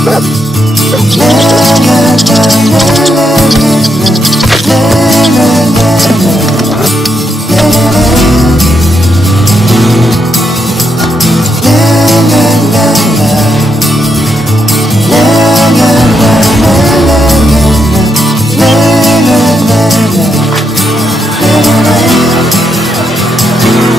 Stop.